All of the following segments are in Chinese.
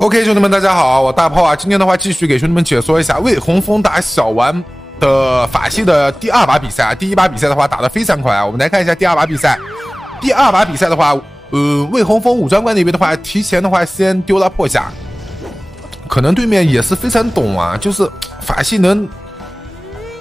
OK，兄弟们，大家好，我大炮啊，今天的话继续给兄弟们解说一下魏洪峰打小丸的法系的第二把比赛啊。第一把比赛的话打得非常快啊，我们来看一下第二把比赛。第二把比赛的话，呃，魏洪峰武装关那边的话，提前的话先丢了破甲，可能对面也是非常懂啊，就是法系能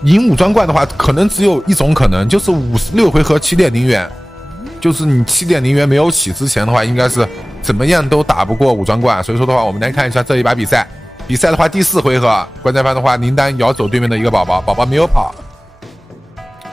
赢武装冠的话，可能只有一种可能，就是五十六回合七点零元，就是你七点零元没有起之前的话，应该是。怎么样都打不过武装冠，所以说的话，我们来看一下这一把比赛。比赛的话，第四回合，关战方的话，林丹咬走对面的一个宝宝，宝宝没有跑。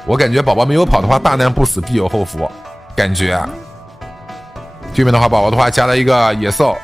我感觉宝宝没有跑的话，大难不死必有后福。感觉，对面的话，宝宝的话加了一个野兽。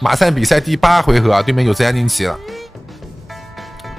马上比赛第八回合，对面有真安定期了。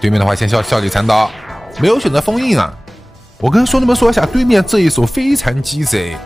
对面的话，先笑笑里残刀，没有选择封印啊。我跟兄弟们说一下，对面这一手非常鸡贼。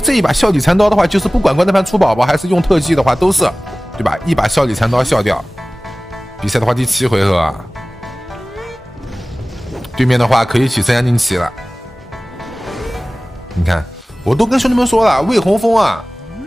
这一把笑里残刀的话，就是不管关德凡出宝宝还是用特技的话，都是，对吧？一把笑里残刀笑掉。比赛的话，第七回合，对面的话可以起升安定期了。你看，我都跟兄弟们说了，魏红峰啊，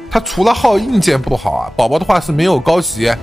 他除了耗硬件不好啊，宝宝的话是没有高级，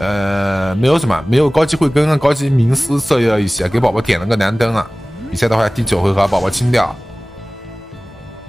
呃，没有什么，没有高级慧根、高级冥思色诱一些，给宝宝点了个蓝灯啊。比赛的话，第九回合，宝宝清掉。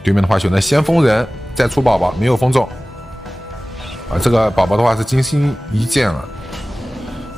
对面的话选择先封人，再出宝宝，没有封中。啊，这个宝宝的话是精心一剑啊。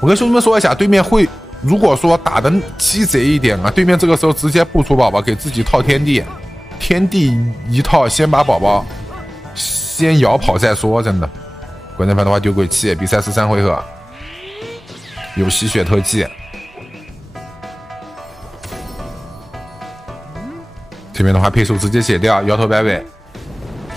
我跟兄弟们说一下，对面会如果说打的鸡贼一点啊，对面这个时候直接不出宝宝，给自己套天地，天地一套，先把宝宝先咬跑再说，真的。关键盘的话丢鬼气，比赛十三回合，有吸血特技。这边的话，配速直接解掉，摇头摆尾。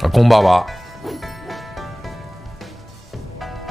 啊，公宝宝，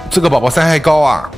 这个宝宝伤害高啊，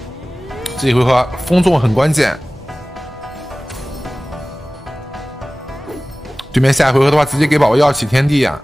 这一回合封中很关键。对面下一回合的话，直接给宝宝要起天地呀，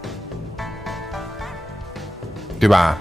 对吧？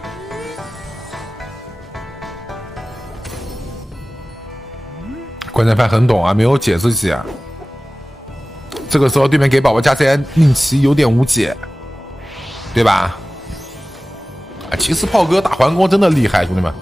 关键番很懂啊，没有解自己啊。这个时候对面给宝宝加这些令旗有点无解，对吧？啊，其实炮哥打环攻真的厉害，兄弟们。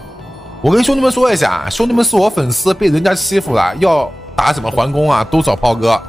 我跟兄弟们说一下，兄弟们是我粉丝，被人家欺负了，要打什么环攻啊，都找炮哥，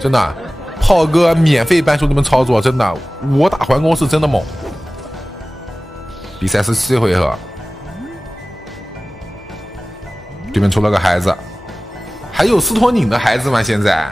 真的。炮哥免费帮兄弟们操作，真的。我打环攻是真的猛。比赛十七回合，对面出了个孩子。还有斯托宁的孩子吗？现在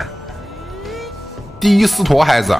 第一斯托孩子，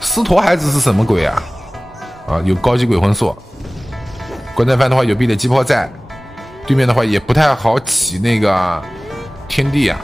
斯托孩子是什么鬼啊？啊，有高级鬼魂术。关战番的话有壁的击破在，对面的话也不太好起那个天地啊。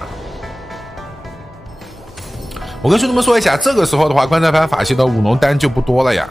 我跟兄弟们说一下，这个时候的话，关战番法系的五龙丹就不多了呀。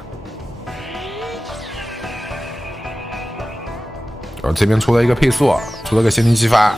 然后这边出了一个配速，出了个仙灵激发。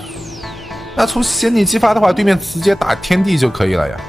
那出仙灵激发的话，对面直接打天地就可以了呀。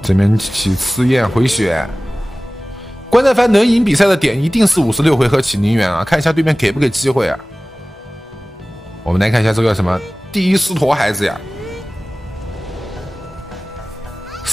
这边起赤焰回血。关战番能赢比赛的点一定是五十六回合起宁远啊！看一下对面给不给机会啊？我们来看一下这个什么第一狮驼孩子呀。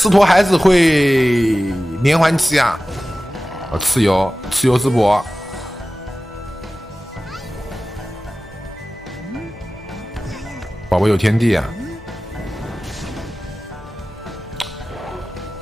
狮驼孩子会连环期啊！哦，蚩尤，蚩尤之波，宝宝有天地啊！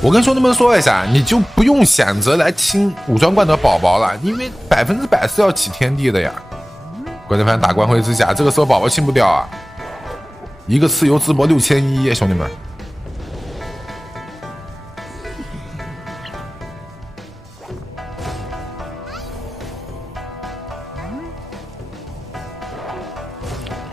我跟兄弟们说一下，你就不用想着来清武装罐的宝宝了，因为百分之百是要起天地的呀！关键番打光辉之甲，这个时候宝宝清不掉啊！一个蚩尤之波六千一，兄弟们。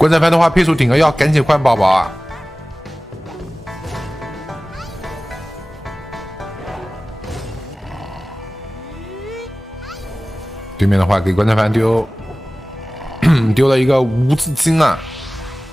关战番的话，配速顶个要赶紧换宝宝啊！对面的话给关战番丢 丢了一个无字经啊！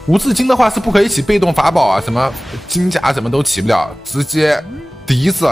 无字经的话是不可以起被动法宝啊，什么金甲什么都起不了，直接笛子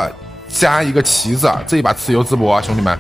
加一个旗子，这一把蚩尤之波，兄弟们，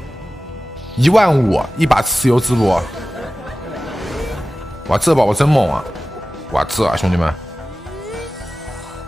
一万五一把蚩尤之波。哇，这宝宝真猛啊！哇，这啊，兄弟们，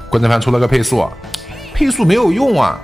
观战盘出了个配速，配速没有用啊！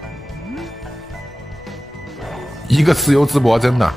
一个自由淄博，真的，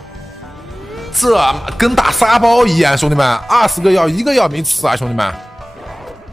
这跟打沙包一样，兄弟们，二十个药一个药没吃啊，兄弟们！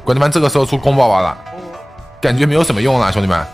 观战盘这个时候出公宝宝了，感觉没有什么用了，兄弟们。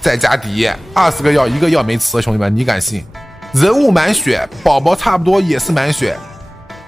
再加敌，二十个药一个药没吃，兄弟们，你敢信？人物满血，宝宝差不多也是满血。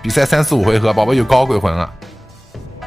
比赛三四五回合，宝宝有高鬼魂了，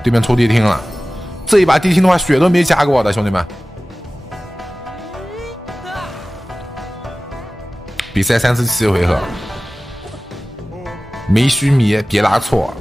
对面出地听了。这一把地听的话，血都没加给我的，兄弟们。比赛三十七回合，没须弥，别拉错。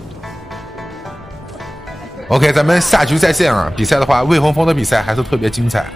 OK，咱们下局再见啊！比赛的话，魏红峰的比赛还是特别精彩。